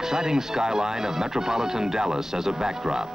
exciting skyline of metropolitan Dallas as a backdrop.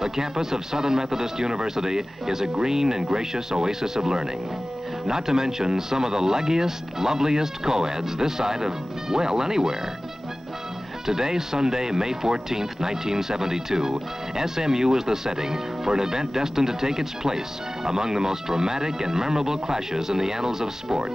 The campus of Southern Methodist University is a green and gracious oasis of learning. Not to mention some of the leggiest, loveliest co-eds this side of, well, anywhere. Today, Sunday, May 14th, 1972, SMU is the setting for an event destined to take its place among the most dramatic and memorable clashes in the annals of sport.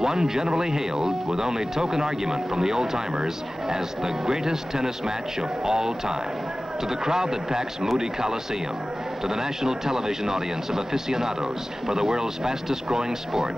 One generally hailed, with only token argument from the old-timers, as the greatest tennis match of all time. To the crowd that packs Moody Coliseum, to the national television audience of aficionados for the world's fastest growing sport.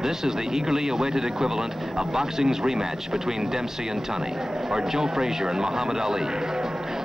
This is the eagerly awaited equivalent of boxing's rematch between Dempsey and Tunney, or Joe Frazier and Muhammad Ali.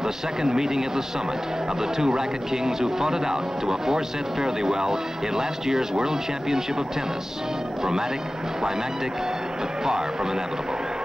The second meeting at the summit of the two racket kings who fought it out to a four-set fare-thee-well in last year's World Championship of Tennis. Dramatic, climactic, but far from inevitable.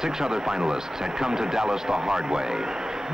Six other finalists had come to Dallas the hard way,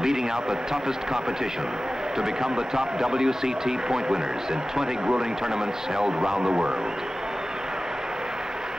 beating out the toughest competition to become the top WCT point winners in 20 grueling tournaments held around the world.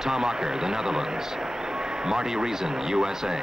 Tom Okker, the Netherlands. Marty Riessen, USA.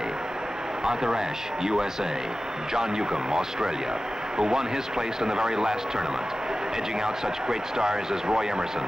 Arthur Ashe, USA. John Newcombe, Australia, who won his place in the very last tournament, edging out such great stars as Roy Emerson,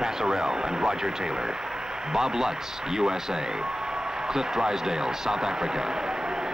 Pasarell, and Roger Taylor. Bob Lutz, USA. Cliff Drysdale, South Africa.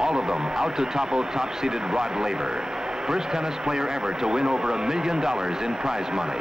All of them out to topple top-seeded Rod Laver, first tennis player ever to win over a million dollars in prize money.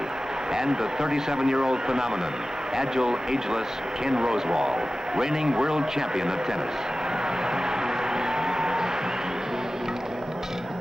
And the 37-year-old phenomenon, agile, ageless Ken Rosewall, reigning world champion of tennis.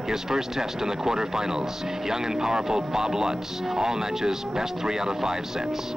His first test in the quarterfinals, young and powerful Bob Lutz, all matches best three out of five sets.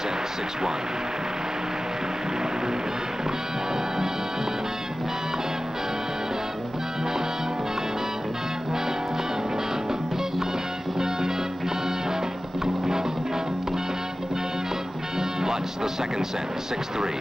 Set 6-1. Lutz the second set, 6-3.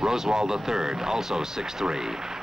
Rosewall the third, also 6-3.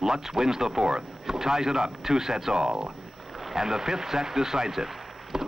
Lutz wins the fourth, ties it up, two sets all. And the fifth set decides it.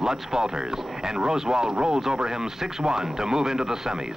Lutz falters, and Rosewall rolls over him 6-1 to move into the semis.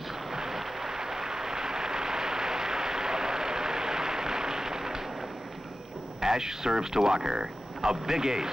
Ashe serves to Walker. a big ace.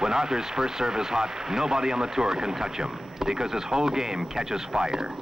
When Arthur's first serve is hot, nobody on the tour can touch him because his whole game catches fire.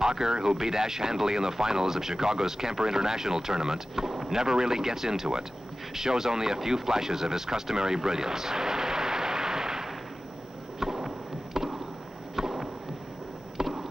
Okker, who beat Ashe handily in the finals of Chicago's Kemper International Tournament, never really gets into it. Shows only a few flashes of his customary brilliance.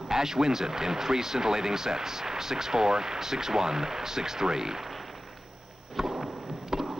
Ashe wins it in three scintillating sets, 6-4, 6-1, 6-3.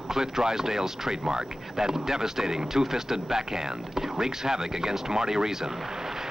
Cliff Drysdale's trademark, that devastating two-fisted backhand, wreaks havoc against Marty Riessen,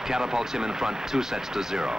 catapults him in front two sets to zero.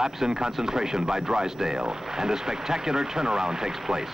Lapse in concentration by Drysdale, and a spectacular turnaround takes place.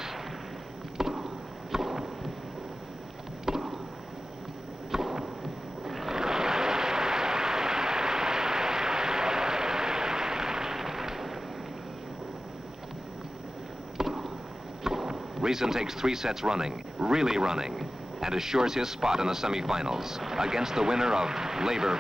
Riessen takes three sets running, really running, and assures his spot in the semifinals against the winner of Laver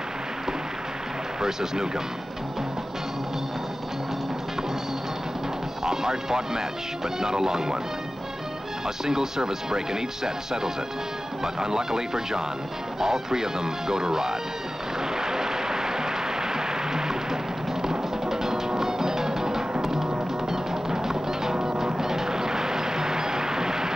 versus Newcombe. A hard-fought match, but not a long one. A single service break in each set settles it. But unluckily for John, all three of them go to Rod.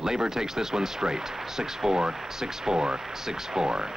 Laver takes this one straight. 6-4, 6-4, 6-4.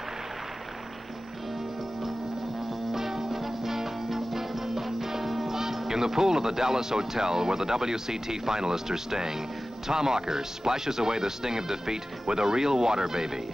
In the pool of the Dallas Hotel where the WCT finalists are staying, Tom Okker splashes away the sting of defeat with a real water baby.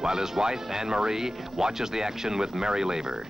while his wife, Anne-Marie, watches the action with Mary Laver.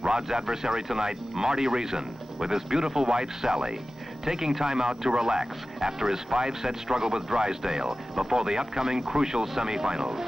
Rod's adversary tonight, Marty Riessen, with his beautiful wife, Sally, taking time out to relax after his five-set struggle with Drysdale before the upcoming crucial semifinals.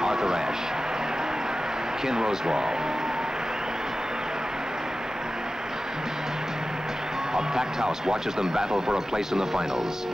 Arthur Ashe, Ken Rosewall. A packed house watches them battle for a place in the finals.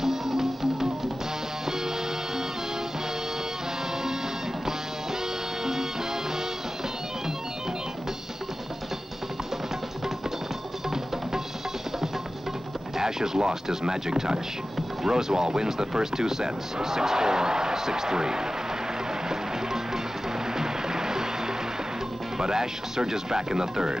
Ashe has lost his magic touch. Rosewall wins the first two sets, 6-4, 6-3. But Ashe surges back in the third.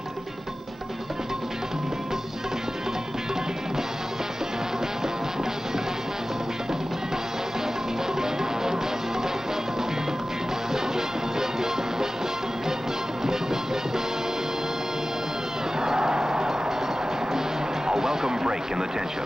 Welcome break in the tension.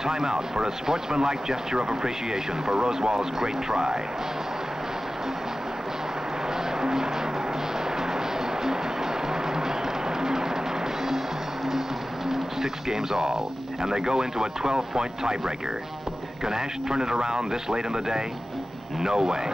Time out for a sportsmanlike gesture of appreciation for Rosewall's great try. Six games all, and they go into a 12-point tiebreaker. Can Ashe turn it around this late in the day? No way.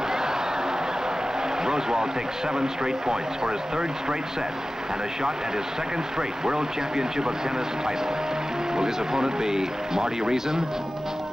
Rosewall takes seven straight points for his third straight set and a shot at his second straight World Championship of Tennis title. Will his opponent be Marty Riessen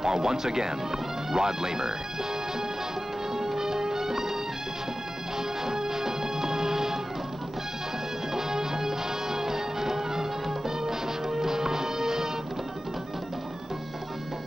or once again, Rod Laver?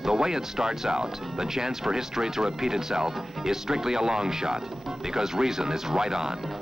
The way it starts out, the chance for history to repeat itself is strictly a long shot because Riessen is right on.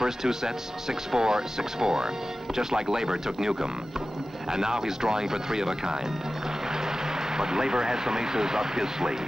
First two sets 6-4, 6-4, just like Laver took Newcombe. And now he's drawing for three of a kind. But Laver has some aces up his sleeve.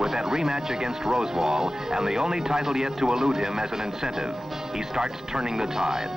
With that rematch against Rosewall and the only title yet to elude him as an incentive, he starts turning the tide.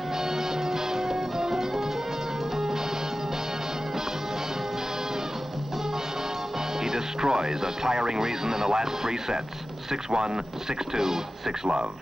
He destroys a tiring Riessen in the last three sets, 6-1, 6-2, 6-love.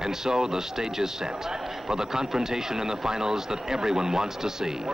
And so the stage is set for the confrontation in the finals that everyone wants to see.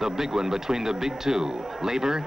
The big one between the big two, Laver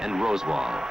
and Rosewall.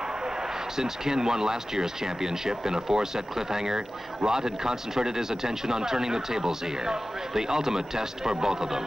Since Ken won last year's championship in a four-set cliffhanger, Rod had concentrated his attention on turning the tables here. The ultimate test for both of them.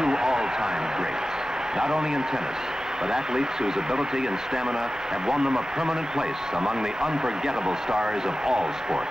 two all-time greats, not only in tennis, athletes whose ability and stamina have won them a permanent place among the unforgettable stars of all sports.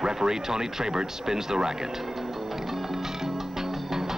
Referee Tony Trabert spins the racket.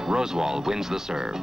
Rosewall wins the serve.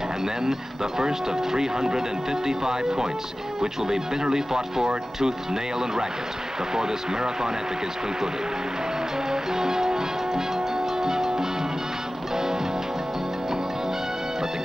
And then the first of 355 points, which will be bitterly fought for tooth, nail, and racket before this marathon epic is concluded.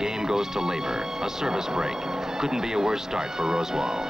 Game goes to Laver, A service break. Couldn't be a worse start for Rosewall.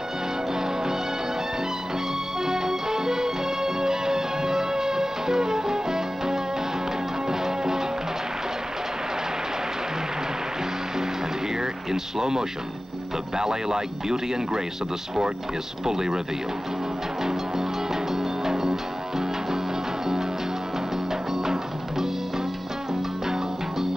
And here, in slow motion, the ballet-like beauty and grace of the sport is fully revealed.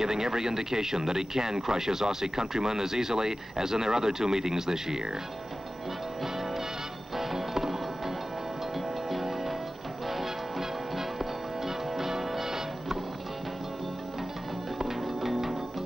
Giving every indication that he can crush his Aussie countrymen as easily as in their other two meetings this year.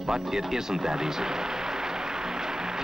But it isn't that easy.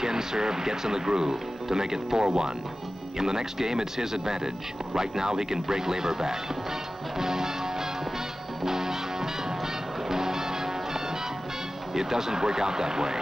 Ken serve gets in the groove to make it 4-1. In the next game, it's his advantage. Right now, he can break Laver back. It doesn't work out that way.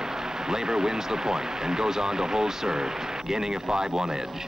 Laver wins the point and goes on to hold serve, gaining a 5-1 edge.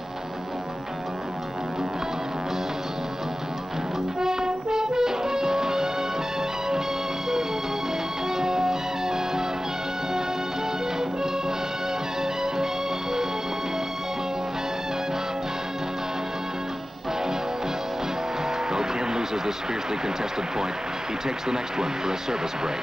Though Ken loses this fiercely contested point, he takes the next one for a service break.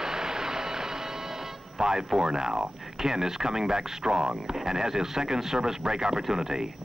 5-4 now. Ken is coming back strong and has his second service break opportunity.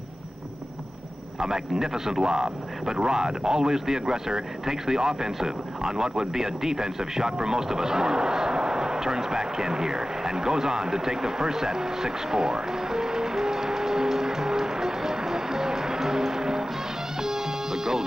A magnificent lob, but Rod, always the aggressor, takes the offensive on what would be a defensive shot for most of us mortals. Turns back Ken here and goes on to take the first set 6-4.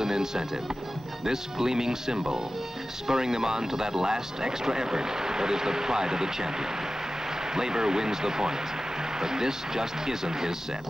Golden incentive, this gleaming symbol, spurring them on to that last extra effort that is the pride of the champion. Laver wins the point, but this just isn't his set.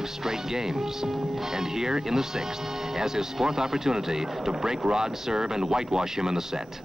Five straight games. And here in the sixth, as his fourth opportunity to break Rod's serve and whitewash him in the set.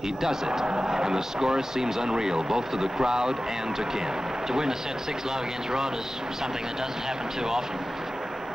He does it, and the score seems unreal, both to the crowd and to Ken. To win a set six low against Rod is something that doesn't happen too often.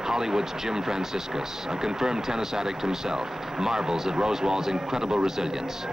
Hollywood's Jim Franciscus, a confirmed tennis addict himself, marvels at Rosewall's incredible resilience.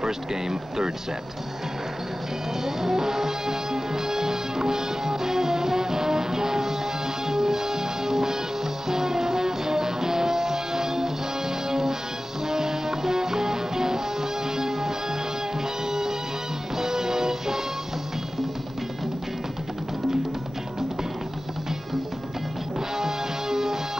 First game, third set.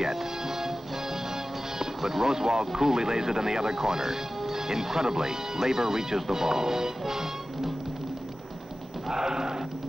Get. But Rosewall coolly lays it in the other corner. Incredibly, Laver reaches the ball.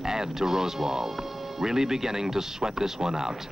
Add to Rosewall, really beginning to sweat this one out.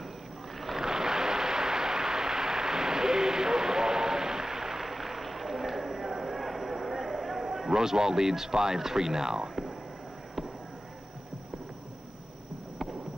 Rosewall leads 5-3 now.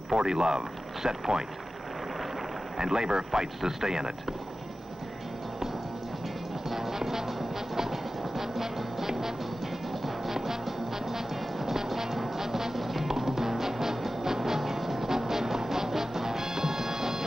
40 love, set point. And Laver fights to stay in it.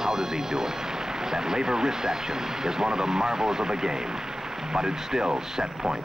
How does he do it? That Laver wrist action is one of the marvels of the game, but it's still set point.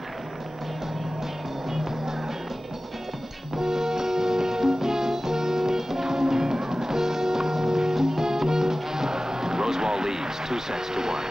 Two sets to one.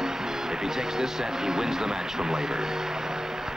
If he takes this set, he wins the match from Laver.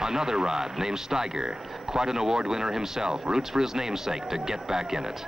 Another Rod named Steiger, quite an award winner himself, roots for his namesake to get back in it.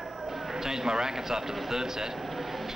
Changed my rackets after the third set,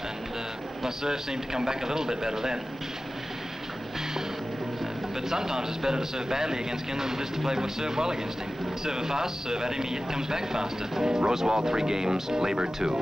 and uh, my serve seemed to come back a little bit better then. Uh, but sometimes it's better to serve badly against Ken than it is to play what serve well against him. Serve a fast serve at him, he comes back faster. Rosewall three games, Laver two.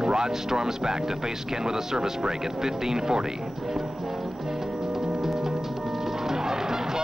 But Rod storms back to face Ken with a service break at 1540. Well,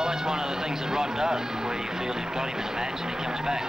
that's one of the things that Rod does, where you feel you've got him in a match and he comes back.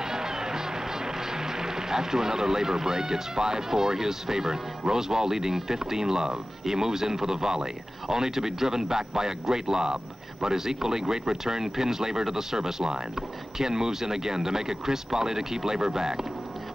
After another Laver break, it's 5-4 his favorite. Rosewall leading 15 love. He moves in for the volley, only to be driven back by a great lob. But his equally great return pins Laver to the service line. Ken moves in again to make a crisp volley to keep Laver back.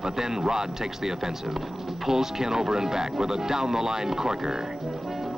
But then Rod takes the offensive, pulls Ken over and back with a down-the-line corker.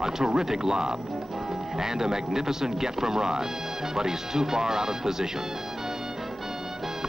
A terrific lob. And a magnificent get from Rod, but he's too far out of position.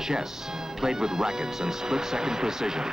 Chess, played with rackets and split-second precision.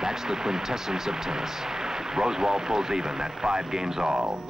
That's the quintessence of tennis. Rosewall pulls even at five games all.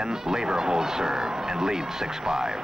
Then Laver holds serve and leads 6-5.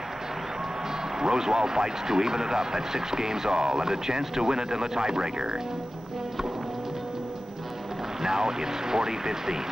Rosewall fights to even it up at six games all and a chance to win it in the tiebreaker. Now it's 40-15.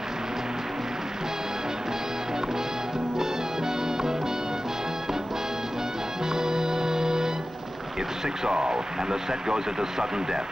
It's six all, and the set goes into sudden death.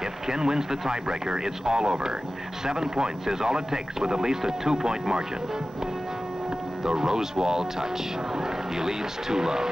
If Ken wins the tiebreaker, it's all over. Seven points is all it takes with at least a two-point margin. The Rosewall touch. He leads two love.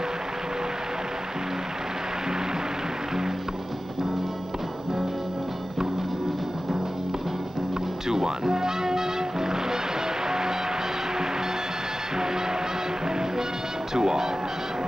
Two one. Two all.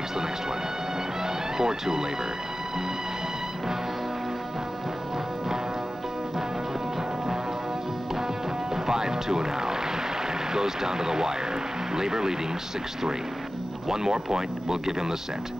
Takes the next one. Four two Laver. Five two now, and it goes down to the wire. Laver leading six three. One more point will give him the set.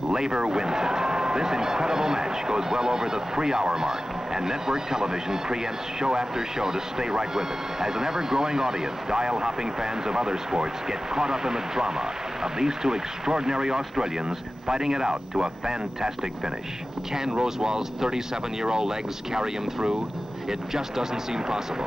Laver wins it. This incredible match goes well over the three-hour mark, and network television preempts show after show to stay right with it. As an ever-growing audience, dial-hopping fans of other sports get caught up in the drama of these two extraordinary Australians fighting it out to a fantastic finish. Can Rosewall's 37-year-old legs carry him through? It just doesn't seem possible.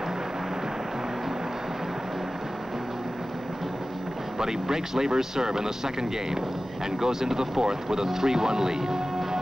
But he breaks Laver's serve in the second game and goes into the fourth with a 3-1 lead.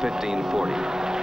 15-40.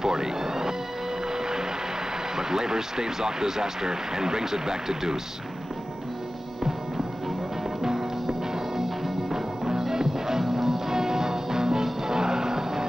Forty, But Laver staves off disaster and brings it back to deuce.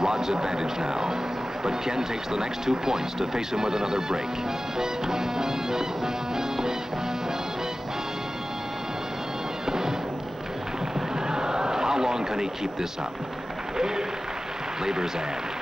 Rod's advantage now, but Ken takes the next two points to face him with another break. How long can he keep this up? Laver's ad.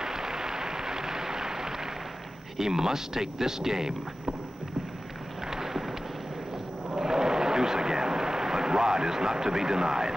He must take this game. Deuce again, but Rod is not to be denied.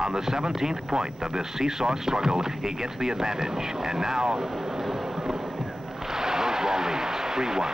On the 17th point of this seesaw struggle, he gets the advantage. And now, Rosewall leads 3-1.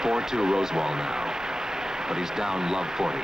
4-2 Rosewall now. But he's down love 40.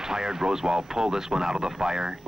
Bone-tired Rosewall pull this one out of the fire?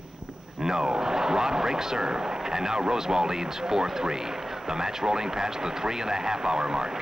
No. Rod breaks serve, and now Rosewall leads 4-3. The match rolling past the three and a half hour mark.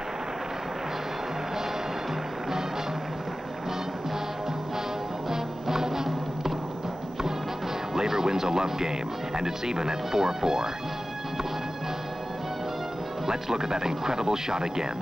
Laver wins a love game, and it's even at 4-4. Let's look at that incredible shot again.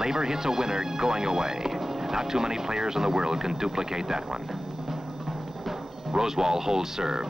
Laver hits a winner going away. Not too many players in the world can duplicate that one. Rosewall holds serve,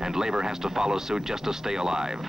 and Laver has to follow suit just to stay alive.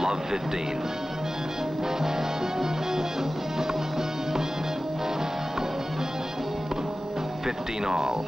Love 15. Fifteen all.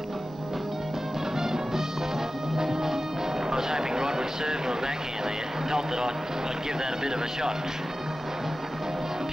I was hoping Rod would serve from a backhand there. Felt that I'd, I'd give that a bit of a shot.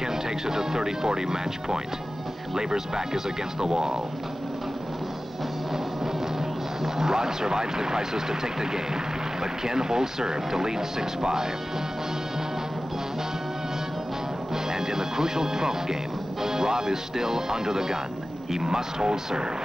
Ken takes it to 30-40 match point. Laver's back is against the wall. Rod survives the crisis to take the game, but Ken holds serve to lead 6-5. And in the crucial 12th game, Rod is still under the gun. He must hold serve.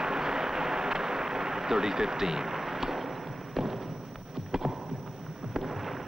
30-15.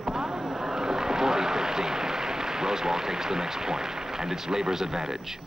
40-15. Rosewall takes the next point, and it's Laver's advantage.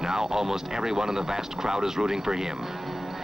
Now almost everyone in the vast crowd is rooting for him.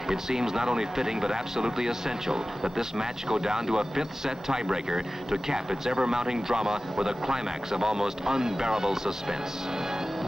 It seems not only fitting but absolutely essential that this match go down to a fifth set tiebreaker to cap its ever-mounting drama with a climax of almost unbearable suspense.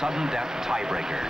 Sudden death tiebreaker.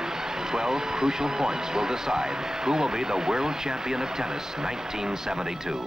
12 crucial points will decide who will be the world champion of tennis 1972.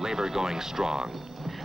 Laver going strong.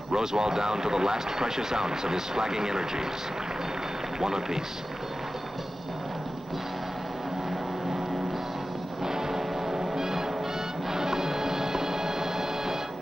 Rosewall down to the last precious ounce of his flagging energies. One apiece.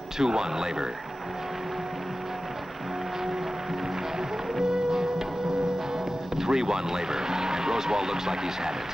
Two one Laver. Three one and Rosewall looks like he's had it.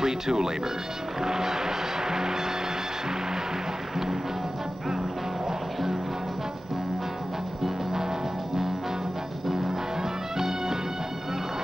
Three two Laver.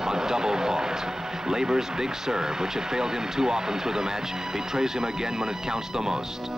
A double fault. Laver's big serve, which had failed him too often through the match, betrays him again when it counts the most.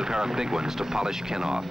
A pair of big ones to polish Ken off.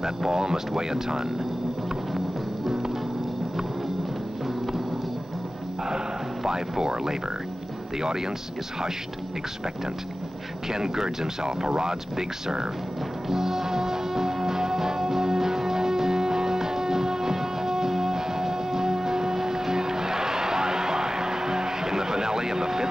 That ball must weigh a ton. Five four Laver. The audience is hushed, expectant. Ken girds himself for Rod's big serve.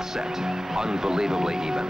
Set, unbelievably even.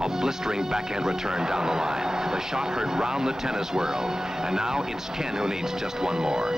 A blistering backhand return down the line. The shot heard round the tennis world. And now it's Ken who needs just one more.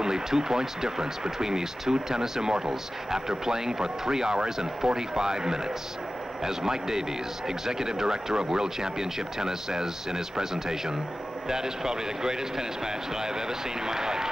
Only two points difference between these two tennis immortals after playing for three hours and 45 minutes. As Mike Davies, Executive Director of World Championship Tennis, says in his presentation, That is probably the greatest tennis match that I have ever seen in my life.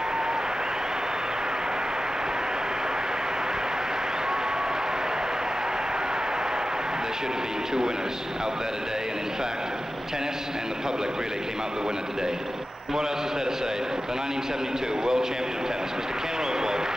There should have been two winners out there today, and in fact, tennis and the public really came out the winner today. What else is there to say? The 1972 World Champion of Tennis, Mr. Ken Rosewall.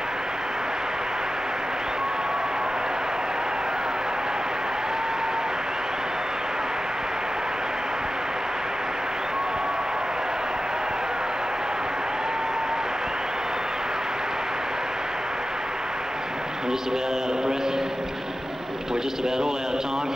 I'm just about out of breath. We're just about all out of time.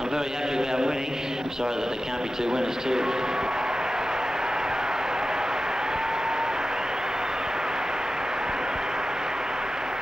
I'm very happy about winning. I'm sorry that there can't be two winners too.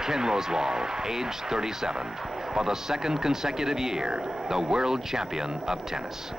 Ken Rosewall, age 37, for the second consecutive year, the world champion of tennis.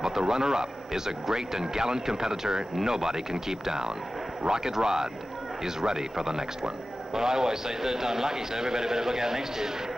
But the runner-up is a great and gallant competitor nobody can keep down. Rocket Rod is ready for the next one. Well, I always say third time lucky, so everybody better look out next year.